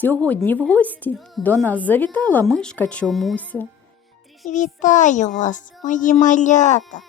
Сьогодні в гості до нас завітала мишка чомуся. Вітаю вас, мої малята,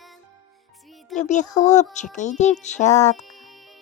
любі хлопчики і дівчатка.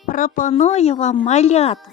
Пропоную вам малята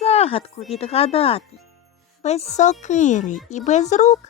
загадку відгадати. Без сокири і без рук,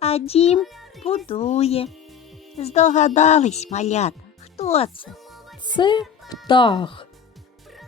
а дім будує. Здогадались малята, хто це? Це птах.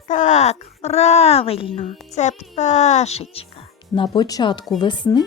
Так, правильно, це пташечка. На початку весни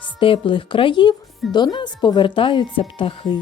з теплих країв до нас повертаються птахи.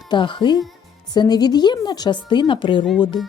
Птахи це невід'ємна частина природи.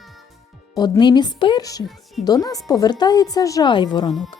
Одним із перших до нас повертається жайворонок,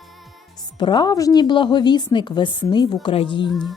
справжній благовісник весни в Україні.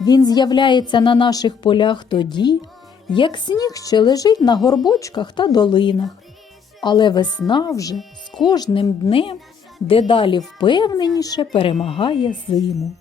Він з'являється на наших полях тоді, як сніг ще лежить на горбочках та долинах. Але весна вже з кожним днем дедалі впевненіше перемагає зиму.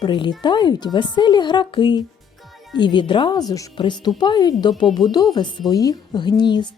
Прилітають веселі граки і відразу ж приступають до побудови своїх гнізд.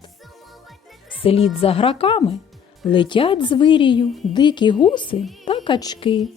Слід за граками летять звирію, дикі гуси та качки.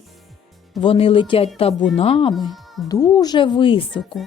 Вони летять табунами дуже високо,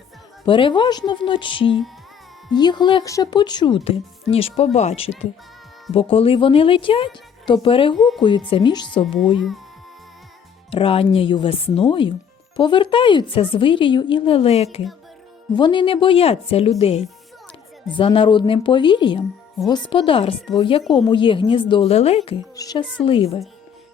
переважно вночі. Їх легше почути, ніж побачити, бо коли вони летять, то перегукуються між собою. Ранньою весною повертаються звирію і лелеки. Вони не бояться людей. За народним повір'ям, господарство, в якому є гніздо лелеки, щасливе.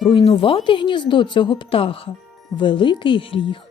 Руйнувати гніздо цього птаха великий гріх.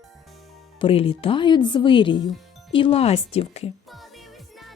Прилітають звирію і ластівки.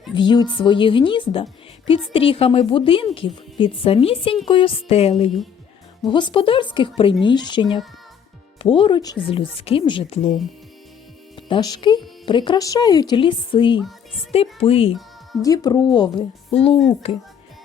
В'ють свої гнізда під стріхами будинків під самісінькою стелею, в господарських приміщеннях, поруч з людським житлом. Пташки прикрашають ліси, степи, діброви, луки.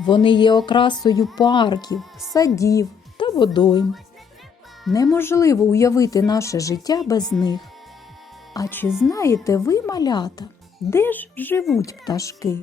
Вони є окрасою парків, садів та водойм. Неможливо уявити наше життя без них. А чи знаєте ви, малята, де ж живуть пташки?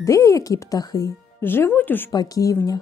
Деякі птахи живуть у шпаківнях,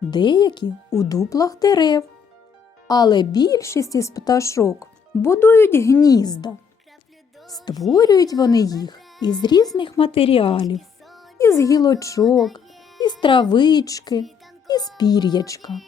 деякі у дуплах дерев. Але більшість із пташок будують гнізда. Створюють вони їх із різних матеріалів, із гілочок, із травички, із пір'ячка.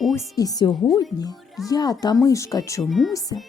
Ось і сьогодні я та мишка чомуся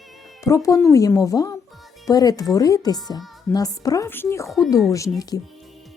пропонуємо вам перетворитися на справжніх художників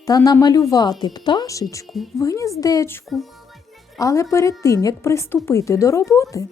та намалювати пташечку в гніздечку. Але перед тим, як приступити до роботи,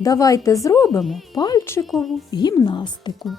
давайте зробимо пальчикову гімнастику.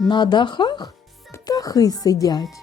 На дахах птахи сидять,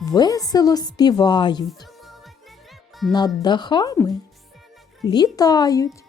весело співають, над дахами літають,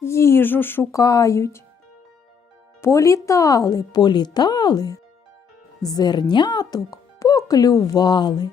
їжу шукають. Політали, політали, зерняток поклювали.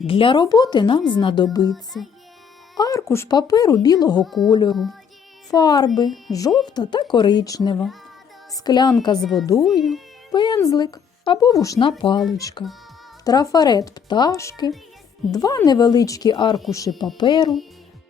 Для роботи нам знадобиться аркуш паперу білого кольору, фарби жовта та коричнева, склянка з водою, пензлик або вушна паличка, трафарет пташки, два невеличкі аркуші паперу,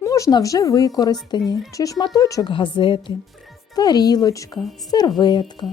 можна вже використані чи шматочок газети, тарілочка, серветка,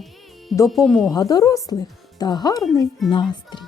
допомога дорослих та гарний настрій.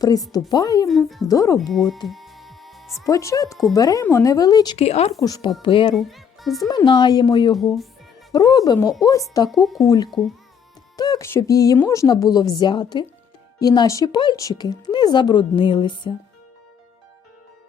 Приступаємо до роботи. Спочатку беремо невеличкий аркуш паперу, зминаємо його, робимо ось таку кульку, так, щоб її можна було взяти, і наші пальчики не забруднилися.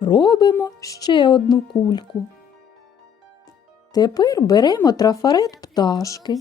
Робимо ще одну кульку. Тепер беремо трафарет пташки,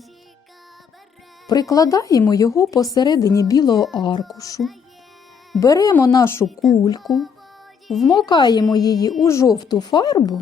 прикладаємо його посередині білого аркушу, беремо нашу кульку, вмокаємо її у жовту фарбу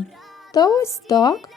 та ось так,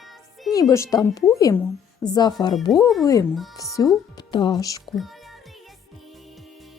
ніби штампуємо, зафарбовуємо всю пташку.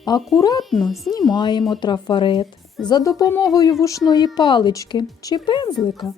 Акуратно знімаємо трафарет. За допомогою вушної палички чи пензлика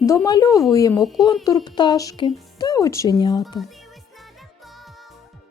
домальовуємо контур пташки та оченята.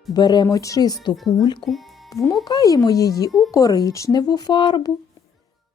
Беремо чисту кульку, вмокаємо її у коричневу фарбу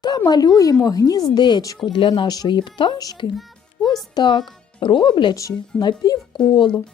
та малюємо гніздечко для нашої пташки ось так, роблячи напівколо.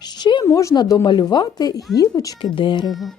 Ще можна домалювати гілочки дерева.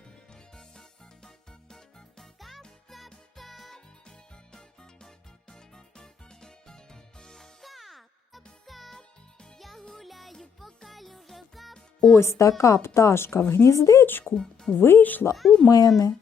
Ось така пташка в гніздечку вийшла у мене.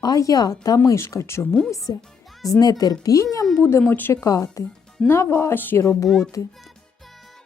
А я та мишка чомуся з нетерпінням будемо чекати на ваші роботи.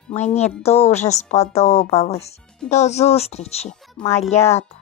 Мені дуже сподобалось. До зустрічі, малята.